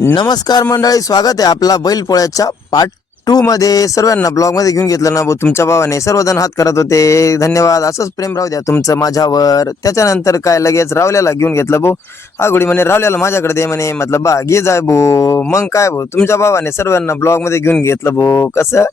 नमस्कार मंडळी स्वागत आहे आपला बैलपोळ्याच्या पार्ट टू मध्ये. सर्वांना ब्लॉगमध्ये घेऊन घेतलं ना भाऊ तुमच्या भावाने. सर्वजण हात करत होते. धन्यवाद. असंच प्रेम राहू द्या तुमचं माझ्यावर. त्याच्यानंतर काय लगेच रावल्याला घेऊन घेतलं भाऊ. हा म्हणे रावल्याला माझ्याकडे दे म्हणे. मतलब बा घे जाय भाऊ. मग काय भाऊ तुमच्या भावाने सर्वांना ब्लॉगमध्ये घेऊन घेतलं भाऊ. कसं?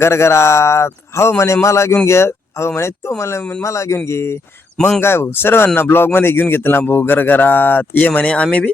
घरघरात. हो म्हणे मला घेऊन घे. हो म्हणे तू मला मला घेऊन घे. मग काय भाऊ सर्वांना ब्लॉगमध्ये घेऊन घेतलं ना भाऊ घरघरात. ये म्हणे आम्ही बी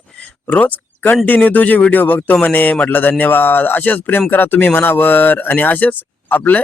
रोज कंटिन्यू तुझे व्हिडिओ बघतो म्हणे. म्हटलं धन्यवाद. असेच प्रेम करा तुम्ही मनावर. आणि असेच आपले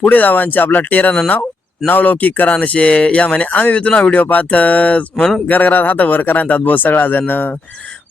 पुढे जावांचे आपला टेरानं नाव नावलौकिक करा नशे. या म्हणे आम्ही बी तुला व्हिडिओ पाहतच. म्हणून घरघरात हात वर करा म्हणतात सगळा जण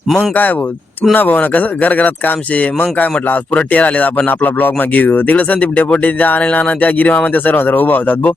मग काय भाऊ? पुन्हा भाऊ ना कसं घरघरात काम शे. मग काय म्हटलं आज पुरा टेर आले आपण आपला ब्लॉग मग घेऊ. तिकडे संदीप डेपोटी त्या आणि नाना त्या गिरीमामा त्या सर्व सर्व उभा होतात भाऊ.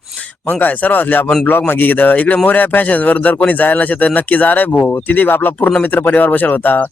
मग काय सर्व असले आपण ब्लॉग मग घेत इकडे मोऱ्या फॅशन वर जर कोणी जायला नसेल तर नक्की जा रे भाऊ. तिथे आपला पूर्ण मित्र परिवार बसेल होता.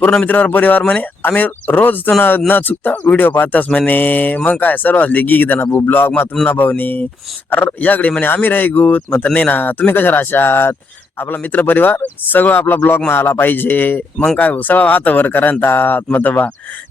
पूर्ण मित्र परिवार म्हणे आम्ही रोज तुला न चुकता व्हिडिओ पाहताच म्हणे. मग काय सर्व असले गी ना भाऊ ब्लॉग मा तुम्हाला भाऊनी. अरे याकडे म्हणे आम्ही राही गुत. म्हणतात नाही ना तुम्ही कशा राशात आपला मित्र परिवार सगळं आपला ब्लॉग मा आला पाहिजे. मग काय हो, सगळं हातावर करतात मग बा.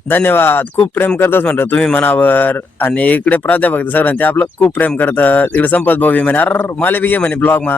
धन्यवाद. खूप प्रेम करतोस म्हणतात तुम्ही मनावर. आणि इकडे प्राध्यापक सर ते आपलं खूप प्रेम करतात. इकडे संपत भाऊ म्हणे अरे मला बी घे म्हणे ब्लॉग मा.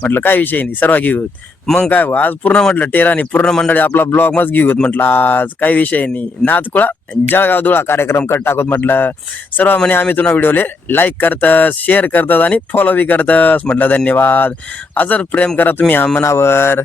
म्हटलं काय विषय नाही सर्व घेऊत मग काय हो आज पूर्ण म्हटलं टेरानी पूर्ण मंडळी आपला ब्लॉग मच घेऊत म्हटलं आज. काही विषय नाही. नाच कुळा जळगाव दुळा कार्यक्रम कर टाकत म्हटलं. सर्व म्हणे आम्ही तुला व्हिडिओले लाईक करतस शेअर करतात आणि फॉलो बी करतस म्हटलं धन्यवाद. आज प्रेम करत तुम्ही मनावर.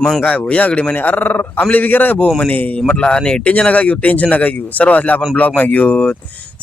मग काय भाऊ याकडे म्हणे अर आमले वगैरे आहे भाऊ म्हणे. म्हटलं आणि टेन्शन नका घेऊ टेन्शन नका घेऊ. सर्व असले आपण ब्लॉग मा घेऊ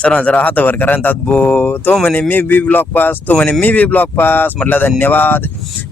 सर्व जरा हातावर करतात भो तो म्हणे मी बी ब्लॉग पास तो म्हणे मी बी ब्लॉग पास म्हटलं धन्यवाद.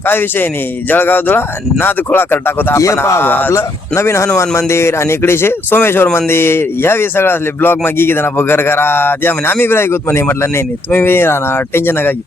काय विषय नाही. जळगाव धुळा नाद खोळा कर टाकतो आपण आपलं नवीन हनुमान मंदिर आणि इकडे शे सोमेश्वर मंदिर. ह्यावी सगळं असले ब्लॉग मग गी ना घर घरात. या म्हणे आम्ही बी राहतो म्हणे. म्हटलं नाही नाही तुम्ही राहणार. टेन्शन नका घेऊ.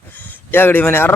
याकडे म्हणे अर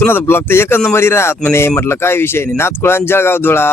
तुला ब्लॉक तर एकच नंबर राहत म्हणे. म्हटलं काय विषय नाही. नातकुळा आणि जळगाव धुळा.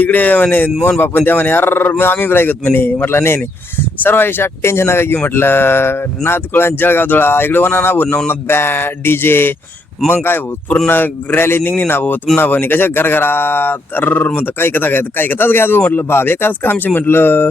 इकडे म्हणे मोहन बापून त्या म्हणे अर मग आम्ही ऐकत म्हणे. म्हटलं नाही नाही. सर्व आयुष्यात टेन्शन नका घेऊ म्हटलं. नाथकुळा आणि जळगाव धुळा इकडे वना ना भाऊ नवनाथ बँड डीजे मग काय भाऊ पूर्ण रॅली निघणे ना भाऊ तुम्हाला भाऊ कशा घर घरात अर म्हणतं काय कथा घ्यायचं काय कथाच घ्या भाऊ? म्हटलं बा एकाच कामशी म्हटलं.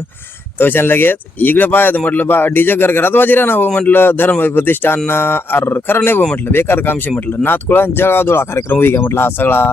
तवशान लगेच? इकडे पाहत म्हटलं बा डीजे घर घरात वाजिरा ना भाऊ म्हटलं धर्म प्रतिष्ठान अर खरं नाही भाऊ म्हटलं बेकार कामशी म्हटलं नाथकुळा जळगाव धुळा कार्यक्रम होई घ्या म्हटलं हा सगळा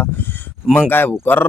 मग काय भाऊ कर.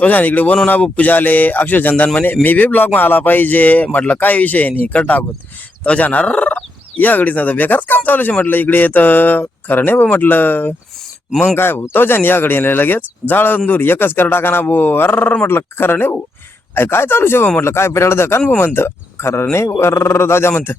तो इकडे बनून ना पूजाले. पूजा आले चंदन म्हणे मी बी ब्लॉग आला पाहिजे. म्हटलं काय विषय नाही कर टाकूत तवशान अर या घडीच ना बेकारच काम चालू आहे. म्हटलं इकडे तर खरं नाही भाऊ म्हटलं. मग काय भाऊ तो या घडी लगेच. जाळून दूर एकच कर टाका ना भाऊ अर म्हटलं खरं नाही भाऊ अय काय चालू शे भाऊ म्हटलं काय पेटाळ दकान भाऊ म्हणतं. खरं नाही अर दादा म्हणतं.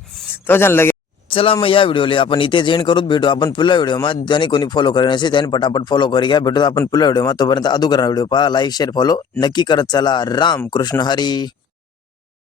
तो लगेच चला मग या व्हिडिओला आपण इथे जेंड करूच भेटू. आपण पुला व्हिडिओ मा ज्याने कोणी फॉलो करे नसेल त्याने पटापट फॉलो करी घ्या भेटू आपण पुला व्हिडिओ मा. तोपर्यंत अदू करा व्हिडिओ पहा लाईक शेअर फॉलो नक्की करत चला. राम कृष्ण हरी.